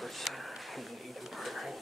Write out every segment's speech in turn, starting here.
Roberts and Eden Prairie.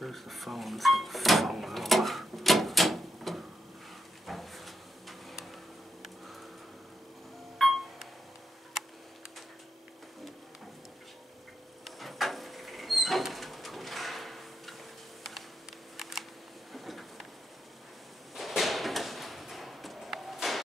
There's the phone. It's the phone.